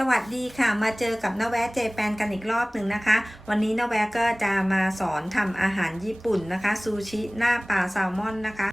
สวัสดีค่ะ มาเจอกับนาแวะเจแปนกันอีกรอบหนึ่งนะคะ วันนี้นาแวะก็จะมาสอนทำอาหารญี่ปุ่นนะคะ ซูชิหน้าปลาแซลมอนนะคะ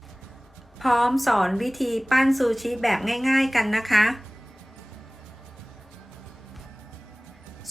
พร้อมสอนวิธีปั้นซูชิแบบง่ายๆกันนะคะ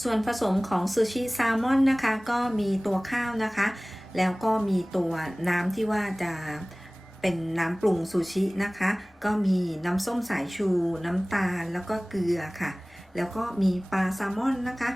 ส่วนผสมของซูชิแซลมอนนะคะ ก็มีตัวข้าวนะคะ แล้วก็มีตัวน้ำที่ว่าจะเป็นน้ำปรุงซูชินะคะ ก็มีน้ำส้มสายชู น้ำตาลแล้วก็เกลือค่ะ แล้วก็มีปลาแซลมอนนะคะ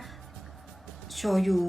โชยุ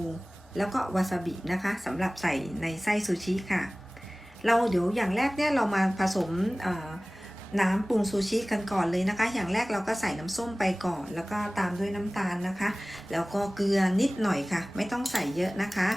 แล้วก็วาซาบินะคะสำหรับใส่ในไส้ซูชิค่ะ เราเดี๋ยวอย่างแรกเนี่ยเรามาผสมน้ำปรุงซูชิกันก่อนเลยนะคะ อย่างแรกเราก็ใส่น้ำส้มไปก่อน แล้วก็ตามด้วยน้ำตาลนะคะ แล้วก็เกลือนิดหน่อยค่ะ ไม่ต้องใส่เยอะนะคะ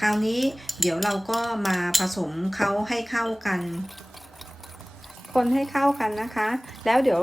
คราวนี้เดี๋ยวเราก็มาผสมเขาให้เข้ากัน คนให้เข้ากันนะคะ แล้วเดี๋ยว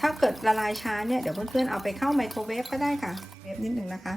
ถ้าเกิดละลายช้าเนี่ยเดี๋ยวเพื่อนๆเอาไปเข้าไมโครเวฟก็ได้ค่ะเวฟนิดหนึ่งนะคะ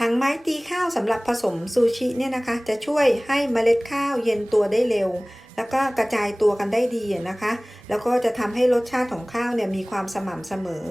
ถังไม้ตีข้าวสำหรับผสมซูชิเนี่ยนะคะ จะช่วยให้เมล็ดข้าวเย็นตัวได้เร็ว แล้วก็กระจายตัวกันได้ดีนะคะ แล้วก็จะทำให้รสชาติของข้าวเนี่ยมีความสม่ำเสมอ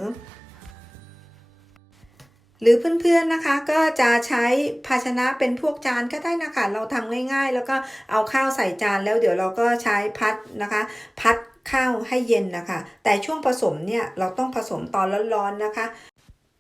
หรือเพื่อนๆนะคะก็จะใช้ภาชนะเป็นพวกจานก็ได้นะคะ เราทำง่ายๆ แล้วก็เอาข้าวใส่จานแล้วเดี๋ยวเราก็ใช้พัดนะคะ พัดข้าวให้เย็นนะคะ แต่ช่วงผสมเนี่ยเราต้องผสมตอนร้อนๆนะคะ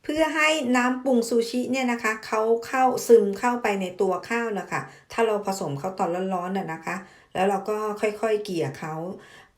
เพื่อให้น้ำปรุงซูชิเนี่ยนะคะเขาเข้าซึมเข้าไปในตัวข้าวนะคะ ถ้าเราผสมเขาตอนร้อนๆน่ะนะคะ แล้วเราก็ค่อยๆเกลี่ยเขา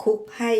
คลุกให้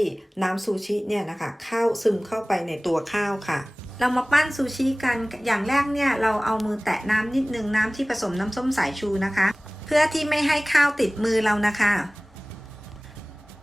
น้ำซูชิเนี่ยนะคะเข้าซึมเข้าไปในตัวข้าวค่ะ เรามาปั้นซูชิกัน อย่างแรกเนี่ยเราเอามือแตะน้ำนิดนึงน้ำที่ผสมน้ำส้มสายชูนะคะ เพื่อที่ไม่ให้ข้าวติดมือเรานะคะ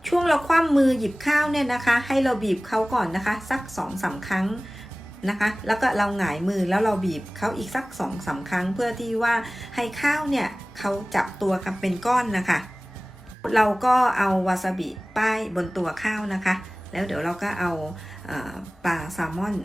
ช่วงเราคว่ำมือหยิบข้าวเนี่ยนะคะ ให้เราบีบเขาก่อนนะคะ สักสองสาครั้งนะคะ แล้วก็เราหงายมือแล้วเราบีบเขาอีกสักสองสาครั้ง เพื่อที่ว่าให้ข้าวเนี่ยเขาจับตัวกันเป็นก้อนนะคะ เราก็เอาวาซาบิป้ายบนตัวข้าวนะคะ แล้วเดี๋ยวเราก็เอาปลาแซลมอน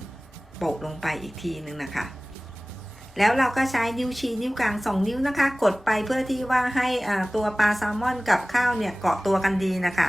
โปะลงไปอีกทีหนึ่งนะคะ แล้วเราก็ใช้นิ้วชี้นิ้วกลางสองนิ้วนะคะ กดไปเพื่อที่ว่าให้ตัวปลาแซลมอนกับข้าวเนี่ยเกาะตัวกันดีนะคะ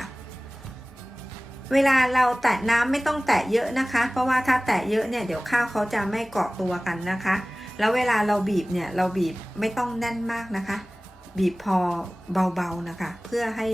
เวลาเราแตะน้ำไม่ต้องแตะเยอะนะคะ เพราะว่าถ้าแตะเยอะเนี่ยเดี๋ยวข้าวเขาจะไม่เกาะตัวกันนะคะ แล้วเวลาเราบีบเนี่ยเราบีบไม่ต้องแน่นมากนะคะ บีบพอเบาๆนะคะ เพื่อให้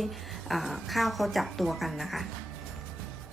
ข้าวเขาจับตัวกันนะคะ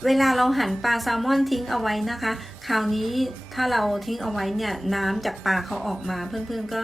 เวลาเราหั่นปลาแซลมอนทิ้งเอาไว้นะคะ คราวนี้ถ้าเราทิ้งเอาไว้เนี่ยน้ำจากปลาเขาออกมาเพื่อนๆก็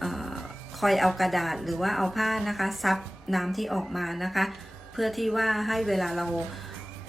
เอ่อคอยเอากระดาษหรือว่าเอาผ้านะคะ ซับน้ำที่ออกมานะคะ เพื่อที่ว่าให้เวลาเรา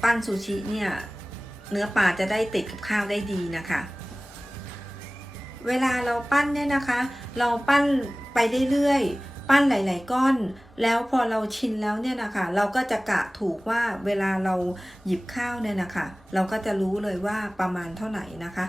ปั้นซูชิเนี่ยเนื้อปลาจะได้ติดกับข้าวได้ดีนะคะ เวลาเราปั้นเนี่ยนะคะ เราปั้นไปเรื่อยๆ ปั้นหลาย ๆ ก้อน แล้วพอเราชินแล้วเนี่ยนะคะเราก็จะกะถูกว่าเวลาเราหยิบข้าวเนี่ยนะคะเราก็จะรู้เลยว่าประมาณเท่าไหร่นะคะ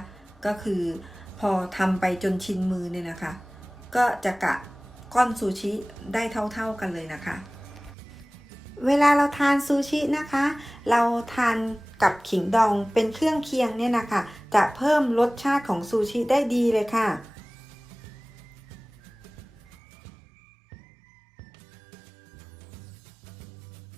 ก็คือพอทำไปจนชินมือเนี่ยนะคะ ก็จะกะก้อนซูชิได้เท่า ๆกันเลยนะคะ เวลาเราทานซูชินะคะ เราทานกับขิงดองเป็นเครื่องเคียงเนี่ยนะคะ จะเพิ่มรสชาติของซูชิได้ดีเลยค่ะ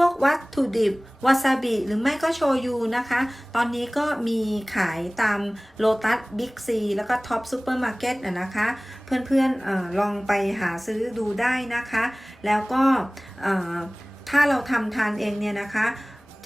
วกวัตถุดิบวาซาบิหรือไม่ก็โชยุนะคะ ตอนนี้ก็มีขายตามโลตัสบิ๊กซีแล้วก็ท็อปซูเปอร์มาร์เก็ตนะคะ เพื่อนๆออลองไปหาซื้อดูได้นะคะ แล้วก็ถ้าเราทำทานเองเนี่ยนะคะ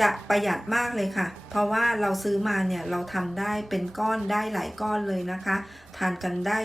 จะประหยัดมากเลยค่ะ เพราะว่าเราซื้อมาเนี่ยเราทำได้เป็นก้อนได้หลายก้อนเลยนะคะ ทานกันได้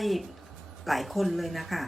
หลายคนเลยนะคะ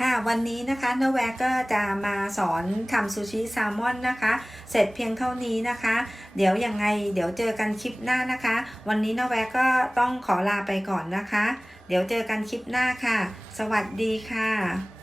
ค่ะวันนี้นะคะนแวกก็จะมาสอนทำซูชิแซลมอนนะคะ เสร็จเพียงเท่านี้นะคะ เดี๋ยวยังไงเดี๋ยวเจอกันคลิปหน้านะคะ วันนี้นแวก็ต้องขอลาไปก่อนนะคะ เดี๋ยวเจอกันคลิปหน้าค่ะ สวัสดีค่ะ